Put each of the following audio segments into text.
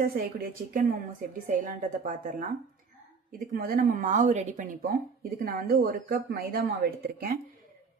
டேஸ்ட்டாக செய்யக்கூடிய சிக்கன் மோமோஸ் எப்படி செய்யலான்றதை பார்த்துடலாம் இதுக்கு முதல் நம்ம மாவு ரெடி பண்ணிப்போம். இதுக்கு நான் வந்து ஒரு கப் மைதா மாவு எடுத்திருக்கேன்.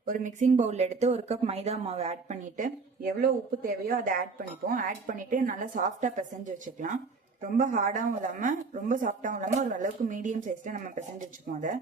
ஒரு மிக்சிங் பவுல் எடுத்து ஒரு கப் மைதா மாவு ஆட் பண்ணிவிட்டு எவ்வளோ உப்பு தேவையோ அதை ஆட் பண்ணிப்போம். ஆட் பண்ணிவிட்டு நல்லா சாஃப்டாக பிசைஞ்சு வச்சுக்கலாம். ரொம்ப ஹார்டாகவும் இல்லாமல் ரொம்ப சாஃப்டாகவும் இல்லாமல் ஒரு அளவுக்கு மீடியம் சைஸில் நம்ம பிசைஞ்சு வச்சுப்போம் அதை.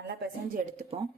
நல்லா பிசைஞ்சு எடுத்துப்போம்.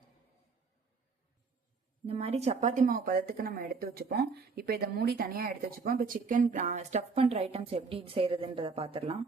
இந்த மாதிரி சப்பாத்தி மாவு பதத்துக்கு நம்ம எடுத்து வச்சுப்போம். இப்போ இதை மூடி தனியாக எடுத்து வச்சுப்போம். இப்போ சிக்கன் ஸ்டஃப் பண்ணுற ஐட்டம்ஸ் எப்படி செய்கிறதுன்றதை பார்த்துடலாம்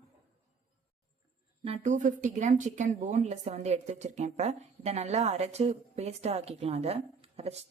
நான் two fifty gram chicken boneless வந்து எடுத்து வச்சுருக்கேன் இப்போ. இதை நல்லா அரைச்சி பேஸ்ட்டாக ஆக்கிக்கலாம் அதை. அரைச்சி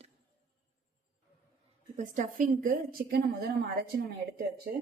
இப்போ ஸ்டஃபிங்க்கு சிக்கனை முதல்ல நம்ம அரைச்சி நம்ம எடுத்து வச்சு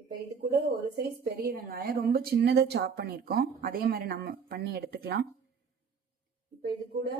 இப்போ இது கூட ஒரு சைஸ் பெரிய வெங்காயம் ரொம்ப சின்னதாக சாப் பண்ணியிருக்கோம். அதே மாதிரி நம்ம பண்ணி எடுத்துக்கலாம். இப்போ இது கூட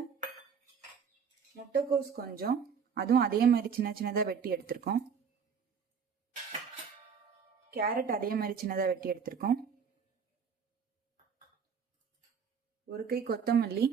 முட்டைக்கோஸ் கொஞ்சம். அதுவும் அதே மாதிரி சின்ன சின்னதாக வெட்டி எடுத்திருக்கோம். கேரட் அதே மாதிரி சின்னதாக வெட்டி எடுத்திருக்கோம். ஒரு கை கொத்தமல்லி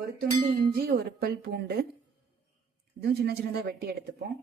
ஒரு துண்டு இஞ்சி ஒரு பல் பூண்டு. இதுவும் சின்ன சின்னதாக வெட்டி எடுத்துப்போம்.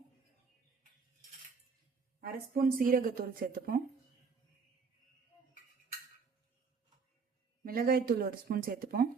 அரை ஸ்பூன் சீரகத்தூள் சேர்த்துப்போம். மிளகாய்த்தூள் ஒரு ஸ்பூன் சேர்த்துப்போம்.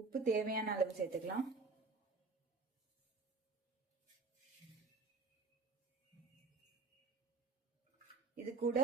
உப்பு தேவையான அளவு சேர்த்துக்கலாம். இது கூட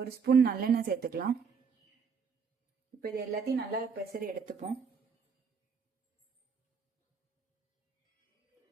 ஒரு ஸ்பூன் நல்லெண்ணெய் சேர்த்துக்கலாம். இப்போ இது எல்லாத்தையும் நல்லா பெசரி எடுத்துப்போம்.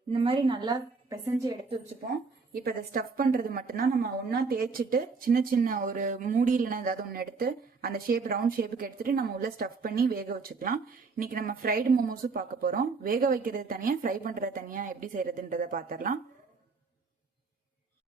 இந்த மாதிரி நல்லா பிசைஞ்சு எடுத்து வச்சுப்போம். இப்போ இதை ஸ்டஃப் பண்ணுறது மட்டும்தான். நம்ம ஒன்றா தேய்ச்சிட்டு சின்ன சின்ன ஒரு மூடி ஏதாவது ஒன்று எடுத்து அந்த ஷேப் ரவுண்ட் ஷேப்புக்கு எடுத்துட்டு நம்ம உள்ள ஸ்டஃப் பண்ணி வேக வச்சுக்கலாம். இன்னைக்கு நம்ம ஃப்ரைடு மோமோஸும் பார்க்க போகிறோம் வேக வைக்கிறது தனியாக ஃப்ரை பண்றது தனியாக எப்படி செய்யறதுன்றதை பாத்திரலாம்.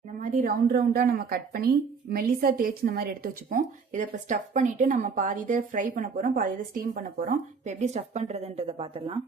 இந்த மாதிரி ரவுண்ட் ரவுண்டாக நம்ம கட் பண்ணி மெல்லிசா தேய்ச்சி இந்த மாதிரி எடுத்து வச்சுப்போம். இதை இப்போ ஸ்டஃப் பண்ணிட்டு நம்ம பாதி இதை ஃப்ரை பண்ண போகிறோம் பாதி இதை ஸ்டீம் பண்ண போகிறோம் இப்போ எப்படி ஸ்டஃப் பண்ணுறதுன்றதை பாத்திரலாம்.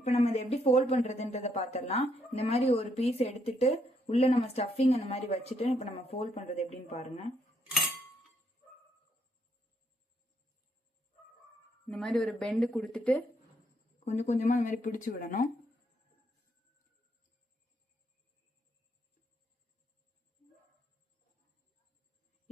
இப்போ நம்ம இதை எப்படி ஃபோல்ட் பண்ணுறதுன்றதை பார்த்துடலாம் இந்த மாதிரி ஒரு பீஸ் எடுத்துட்டு உள்ள நம்ம ஸ்டஃபிங் அந்த மாதிரி வச்சுட்டு இப்போ நம்ம ஃபோல்ட் பண்ணுறது எப்படின்னு பாருங்க. இந்த மாதிரி ஒரு பெண்டு கொடுத்துட்டு கொஞ்சம் கொஞ்சமாக இந்த மாதிரி பிடிச்சி விடணும்.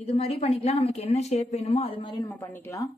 இது மாதிரி பண்ணிக்கலாம். நமக்கு என்ன ஷேப் வேணுமோ அது மாதிரி நம்ம பண்ணிக்கலாம்.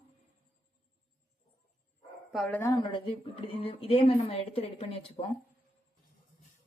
இப்போ அவ்வளோதான் நம்மளோட இது இப்படி இது இதே மாதிரி நம்ம எடுத்து ரெடி பண்ணி வச்சுப்போம்.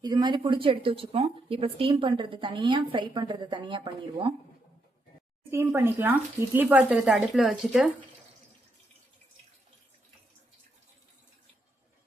இது மாதிரி பிடிச்சி எடுத்து வச்சுப்போம். இப்போ ஸ்டீம் பண்ணுறது தனியாக ஃப்ரை பண்ணுறது தனியாக பண்ணிடுவோம். ஸ்டீம் பண்ணிக்கலாம். இட்லி பாத்திரத்தை அடுப்பில் வச்சுட்டு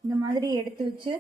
இந்த மாதிரி எடுத்து வச்சு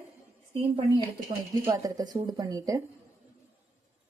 ஸ்டீம் பண்ணி எடுத்துப்போம். இட்லி பாத்திரத்தை சூடு பண்ணிட்டு.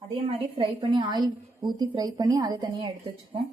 அதே மாதிரி ஃப்ரை பண்ணி ஆயில் ஊற்றி ஃப்ரை பண்ணி அதை தனியாக எடுத்து வச்சுப்போம்.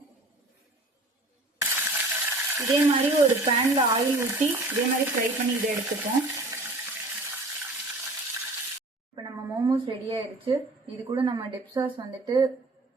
இதே மாதிரி ஒரு பேனில் ஆயில் ஊற்றி இதே மாதிரி ஃப்ரை பண்ணி இதை எடுத்துப்போம். இப்போ நம்ம மோமோஸ் ரெடி ஆயிடுச்சு இது கூட நம்ம டிப் சாஸ் வந்துட்டு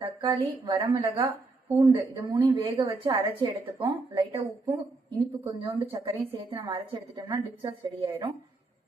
தக்காளி வரமிளகா பூண்டு இது மூணையும் வேக வச்சு அரைச்சி எடுத்துப்போம். லைட்டாக உப்பும் இனிப்பு கொஞ்சோண்டு சர்க்கரையும் சேர்த்து நம்ம அரைச்சி எடுத்துட்டோம்னா டிப் சாஸ் ரெடி ஆயிரும்.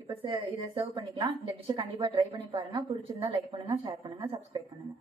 இப்போ இதை சர்வ் பண்ணிக்கலாம். இந்த டிஷ்ஷை கண்டிப்பாக ட்ரை பண்ணி பாருங்கள் பிடிச்சிருந்தா லைக் பண்ணுங்கள் ஷேர் பண்ணுங்கள் சப்ஸ்கிரைப் பண்ணுங்கள்